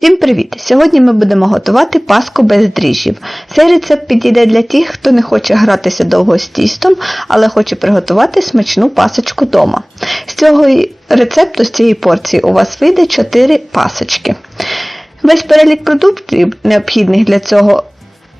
Всім привіт! Сьогодні ми будемо готувати паску без дріжджів. Цей рецепт підійде для тих, хто не хоче гратися довго з тістом, але хоче приготувати смачну пасочку вдома. З цього рецепту, з цієї порції, у вас вийде 4 пасочки. Весь перелік продуктів, необхідних для цього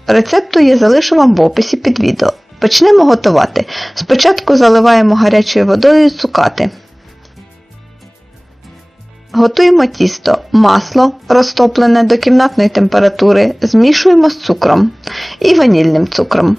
рецепту, я залишу вам в описі під відео. Почнемо готувати. Спочатку заливаємо гарячою водою цукати. Готуємо тісто, масло розтоплене до кімнатної температури, змішуємо з цукром і ванільним цукром.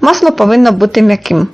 Масло повинно бути м'яким.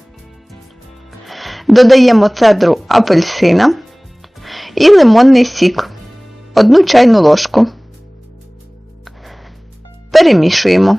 Додаємо цедру апельсина і лимонний сік, одну чайну ложку. Перемішуємо.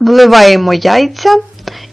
Вливаємо яйця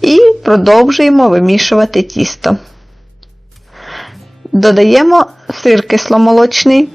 і продовжуємо вимішувати тісто. Додаємо сир кисломолочний,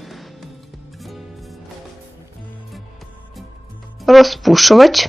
розпушувач,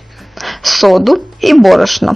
соду і борошно.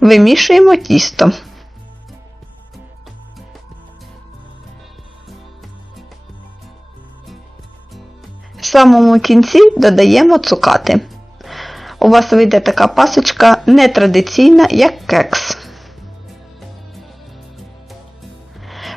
Вимішуємо тісто. В самому кінці додаємо цукати. У вас вийде така пасочка нетрадиційна, як кекс.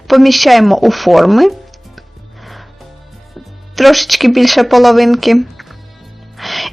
Поміщаємо у форми трошечки більше половинки.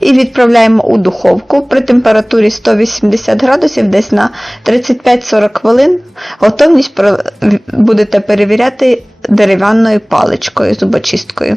І відправляємо у духовку при температурі 180 градусів десь на 35-40 хвилин. Готовність будете перевіряти дерев'яною паличкою, зубочисткою.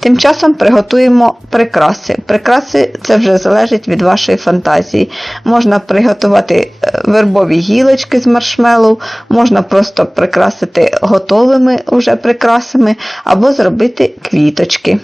Тим часом приготуємо прикраси. Прикраси це вже залежить від вашої фантазії. Можна приготувати е, вербові гілочки з маршмеллоу, можна просто прикрасити готовими уже прикрасами, або зробити квіточки.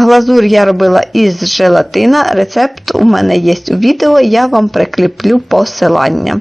Глазур я робила із желатина. Рецепт у мене є у відео, я вам прикріплю посилання.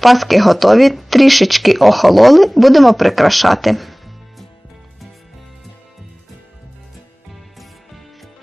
Паски готові, трішечки охололи, будемо прикрашати.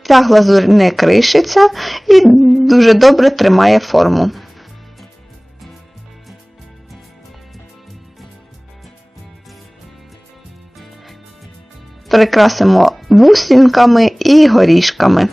Ця глазур не кришиться і дуже добре тримає форму. прикрасимо бусинками і горішками.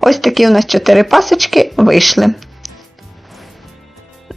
Ось такі у нас чотири пасочки вийшли.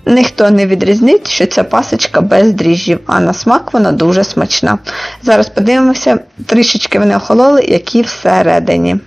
Ніхто не відрізнить, що ця пасочка без дріжджів, а на смак вона дуже смачна. Зараз подивимося, трішечки вони охололи, які всередині.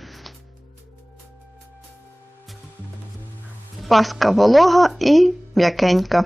Паска волога і м'якенька.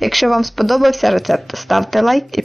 Якщо вам сподобався рецепт, ставте лайк і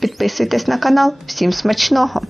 підписуйтесь на канал. Всім смачного!